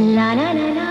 La la la la.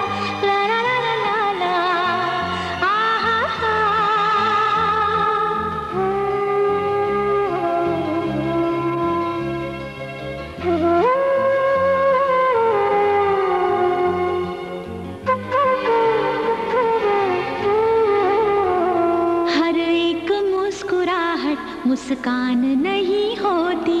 मुस्कान नहीं होती।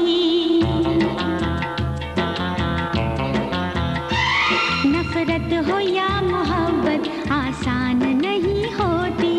नफरत हो या मोहब्बत, आसान नहीं होती।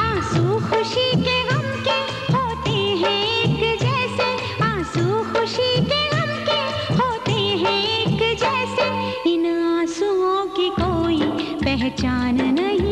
आँसू खुशी के गम के होते हैं एक जैसे। आँसू खुशी के गम के होते हैं एक जैसे। इन आंसुओं की कोई पहचान नहीं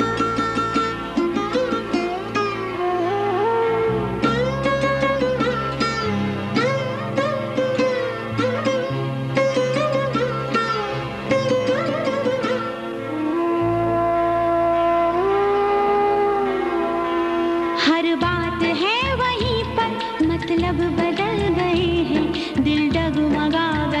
लब बदल गए हैं। दिल डगमगा गए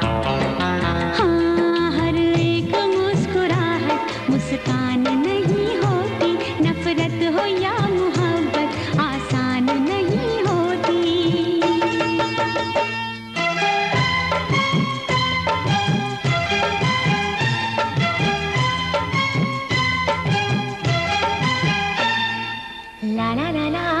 La la la la.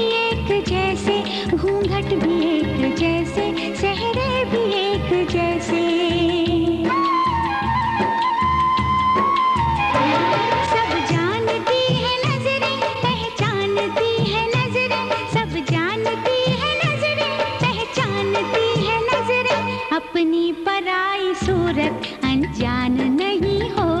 पराई सूरत अनजान नहीं हो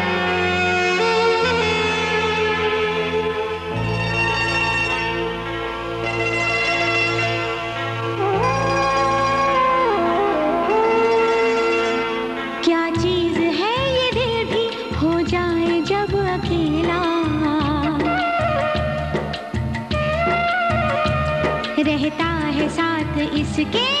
रहता है साथ इसके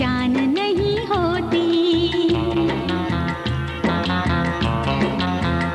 पहचान नहीं होती।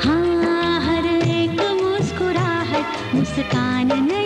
हाँ हर एक मुस्कुराहट मुस्कान नहीं